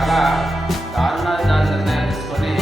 చాలా దారుణాది దాని నిర్ణయాలు తీసుకొని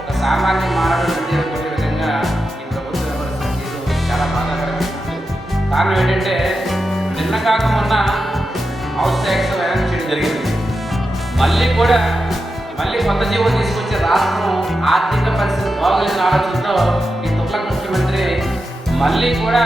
ఒక సామాన్య మానవుడు విద్య కొట్టే విధంగా ఈ ప్రభుత్వం వ్యవహరిస్తున్న చాలా బాధాకరంగా కారణం ఏంటంటే నిన్న కాక మొన్న హౌస్ ట్యాక్స్ వ్యాయామం చేయడం జరిగింది. మళ్ళీ కూడా మళ్ళీ కొత్త జీవో తీసుకొచ్చే రాష్ట్రం ఆర్థిక పరిస్థితి బాగోలేని ఆలోచనతో ఈ తుగ్లక్ ముఖ్యమంత్రి మళ్ళీ కూడా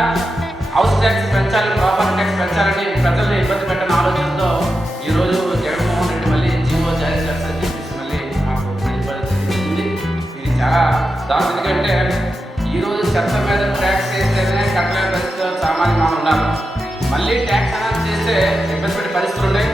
హౌస్ ట్యాక్స్ పెంచాలి ప్రాపర్టీ ట్యాక్స్ పెంచాలని ప్రజల్ని ఇబ్బంది పెట్టిన ఆలోచనతో దాని ఎందుకంటే ఈరోజు చెత్త మీద ట్యాక్స్ వేస్తేనే కట్టలేని పరిస్థితులు సామాన్య మానవులు ఉన్నారు. మళ్ళీ ట్యాక్స్ అనౌన్స్ చేస్తే ఇబ్బంది పెట్టే పరిస్థితులు ఉన్నాయి.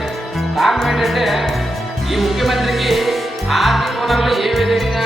కారణం ఏంటంటే ఈ ముఖ్యమంత్రికి ఆర్థిక వనరులు ఏ విధంగా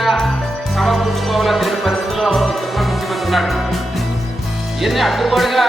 సమకూర్చుకోవాలో తెలియని పరిస్థితుల్లో ఈ ముఖ్యమంత్రి ఉన్నాడు. ఇవన్నీ అడ్డుకోడుగా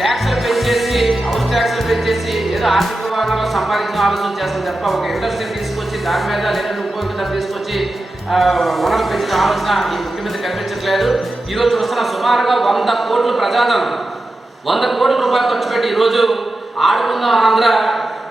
ట్యాక్స్లు పెంచేసి హౌస్ ట్యాక్స్లు పెంచేసి ఏదో ఆర్థిక వనరులు సంపాదించిన ఆలోచన చేస్తాం తప్ప ఒక ఇండస్ట్రీ తీసుకొచ్చి దాని మీద లేదంటే ఇంకో ధర వనరులు పెంచిన ఆలోచన ఈ ముఖ్యమంత్రి కనిపించట్లేదు. ఈరోజు చూస్తున్న సుమారుగా వంద కోట్లు ప్రజాధనం. వంద కోట్ల రూపాయలు ఖర్చు పెట్టి ఈరోజు ఆడుకుందాం ఆంధ్ర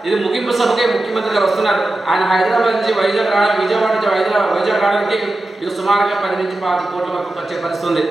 ఇది ముగింపు సభకే ముఖ్యమంత్రి గారు వస్తున్నారు. ఆయన హైదరాబాద్ నుంచి వైజాగ్ రావడం విజయవాడ నుంచి హైదరాబాద్ వైజాగ్ రావడానికి ఇది సుమారుగా పది నుంచి పాతి కోట్ల వరకు ఖర్చు పరిస్థితుంది.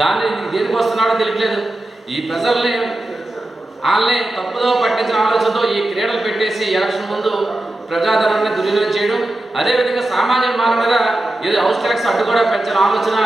దాన్ని దేనికి వస్తున్నాడో తెలియట్లేదు. ఈ ప్రజల్ని వాళ్ళని తప్పుదో పట్టించిన ఆలోచనతో ఈ క్రీడలు పెట్టేసి ఎలక్షన్ ముందు ప్రజాధనాన్ని దుర్వినియోగం చేయడం అదేవిధంగా సామాన్య మానవుడిగా ఏదో హౌస్ ట్యాక్స్ అడ్డు కూడా పెంచిన ఆలోచన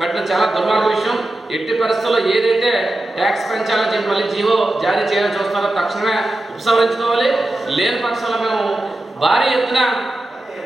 పెట్టడం చాలా దుర్మార్గ విషయం. ఎట్టి పరిస్థితుల్లో ఏదైతే ట్యాక్స్ పెంచాలని చెప్పి మళ్ళీ జీవో జారీ చేయాలని చూస్తారో తక్షణమే ఉపసంహరించుకోవాలి. లేని పక్షంలో మేము భారీ ఎత్తున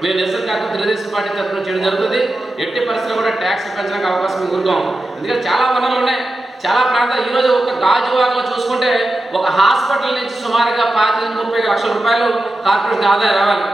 మేము నిరసన కార్యక్రమం తెలుగుదేశం పార్టీ తరఫున చేయడం జరుగుతుంది. ఎట్టి పరిస్థితుల్లో కూడా ట్యాక్స్ పెంచడానికి అవకాశం మేము కోరుకోం ఎందుకంటే చాలా వనరులు ఉన్నాయి. చాలా ప్రాంతాలు ఈరోజు ఒక గాజువాకలో చూసుకుంటే ఒక హాస్పిటల్ నుంచి సుమారుగా పాతి ముప్పై లక్షల రూపాయలు కార్పొరేషన్ ఆదాయం రావాలి.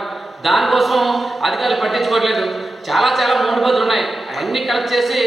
దానికోసం అధికారులు పట్టించుకోవట్లేదు. చాలా చాలా మూడుబదులు ఉన్నాయి. అవన్నీ కలెక్ట్ చేసి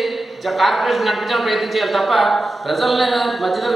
కార్పొరేషన్ నడిపించడం ప్రయత్నం చేయాలి తప్ప ప్రజల్ని మధ్యలో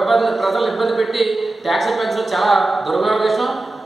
ఇబ్బంది ప్రజలు ఇబ్బంది పెట్టి ట్యాక్స్ పెంచడం చాలా దుర్భర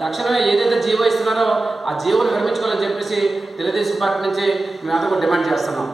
తక్షణమే ఏదైతే జీవో ఇస్తున్నారో ఆ జీవోని విరమించుకోవాలని చెప్పేసి తెలుగుదేశం పార్టీ నుంచి మేము అందరూ డిమాండ్ చేస్తున్నాం.